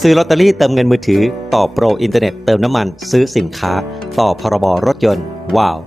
ซื้อลอตเตอรี่เติมเงินมือถือ ต่อโปรอินเทอร์เน็ตเติมน้ำมัน ซื้อสินค้า ต่อพรบรถยนต์ ว้าว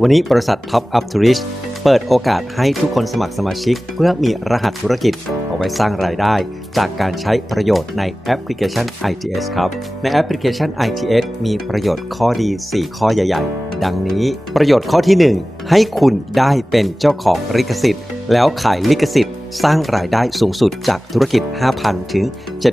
วันนี้บริษัท Top Up to Rich เปิดโอกาสให้ทุกคนสมัครสมาชิก เพื่อมีรหัสธุรกิจเอาไว้สร้างรายได้ จากการใช้ประโยชน์ในแอปพลิเคชัน ITS ครับ ในแอปพลิเคชัน ITS มีประโยชน์ข้อดี 4 ข้อใหญ่ ๆ ดังนี้ ประโยชน์ข้อที่ 1 ให้คุณได้เป็นเจ้าของลิขสิทธิ์ แล้วขายลิขสิทธิ์ สร้างรายได้สูงสุดจากธุรกิจ 5,000 ถึง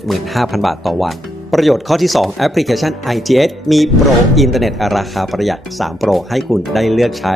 75,000 บาทต่อวัน ประโยชน์ข้อที่ 2 แอปพลิเคชัน ITS มีโปรอินเทอร์เน็ตราคาประหยัด 3 โปรให้คุณได้เลือกใช้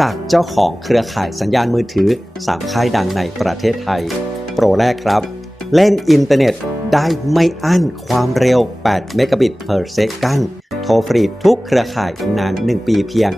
จากเจ้าของเครือข่ายสัญญาณมือถือ 3 ค่ายดังในประเทศไทย โปรแรกครับ เล่นอินเทอร์เน็ตได้ไม่อั้นความเร็ว 8 เมกะบิต per second โทรฟรีทุกเครือข่ายนาน 1 ปีเพียง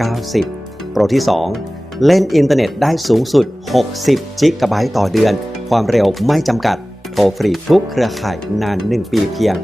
1,490 โปรที่ 2 เล่นอินเทอร์เน็ตได้สูงสุด 60 จิกะไบต์ต่อเดือน ความเร็วไม่จำกัด โทรฟรีทุกเครือข่ายนาน 1 ปีเพียง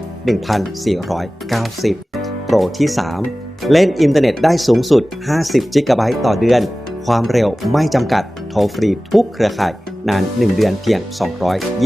1,490 โปรที่ 3 เล่นอินเทอร์เน็ตได้สูงสุด 50 จิกะไบต์ต่อเดือน ความเร็วไม่จำกัด โทรฟรีทุกเครือข่ายนาน 1 เดือนเพียง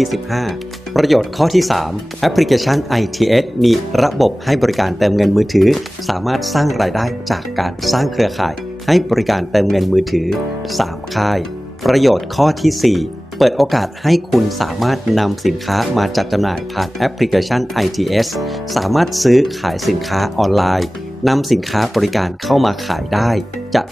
225 ประโยชน์ข้อที่ 3 แอปพลิเคชัน ITS มีระบบให้บริการเติมเงินมือถือ สามารถสร้างรายได้จากการสร้างเครือข่าย ให้บริการเติมเงินมือถือ 3 ค่าย ประโยชน์ข้อที่ 4 เปิดโอกาสให้คุณสามารถนำสินค้ามาจัดจำหน่ายผ่านแอปพลิเคชัน ITS สามารถซื้อขายสินค้าออนไลน์นำสินค้าบริการเข้ามาขายได้ จะ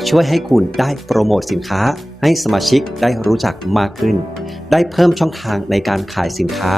ช่วยให้คุณได้โปรโมทสินค้า ให้สมาชิกได้รู้จักมากขึ้น ได้เพิ่มช่องทางในการขายสินค้า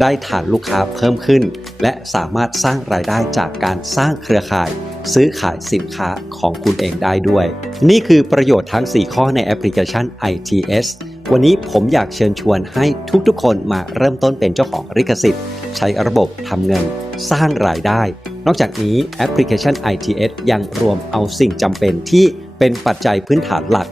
ได้ฐานลูกค้าเพิ่มขึ้น และสามารถสร้างรายได้จากการสร้างเครือข่าย ซื้อขายสินค้าของคุณเองได้ด้วย นี่คือประโยชน์ทั้ง 4 ข้อในแอปพลิเคชัน ITS วันนี้ผมอยากเชิญชวนให้ทุกๆ คนมาเริ่มต้นเป็นเจ้าของลิขสิทธิ์ ใช้ระบบทำเงิน สร้างรายได้ นอกจากนี้แอปพลิเคชัน ITS ยังรวมเอาสิ่งจำเป็นที่เป็นปัจจัยพื้นฐานหลัก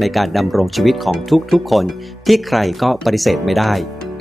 ในการดำรงชีวิตของทุกๆ คน ที่ใครก็ปฏิเสธไม่ได้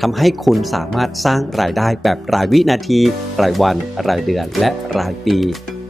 ทำให้คุณสามารถสร้างรายได้แบบรายวินาที รายวัน รายเดือน และรายปี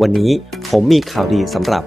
วันนี้ผมมีข่าวดีสำหรับ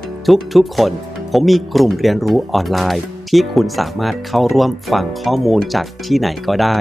ทุกๆคน ผมมีกลุ่มเรียนรู้ออนไลน์ ที่คุณสามารถเข้าร่วมฟังข้อมูลจากที่ไหนก็ได้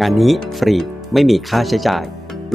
งานนี้ฟรีไม่มีค่าใช้จ่าย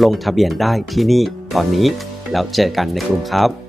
ลงทะเบียนได้ที่นี่ตอนนี้ แล้วเจอกันในกลุ่มครับ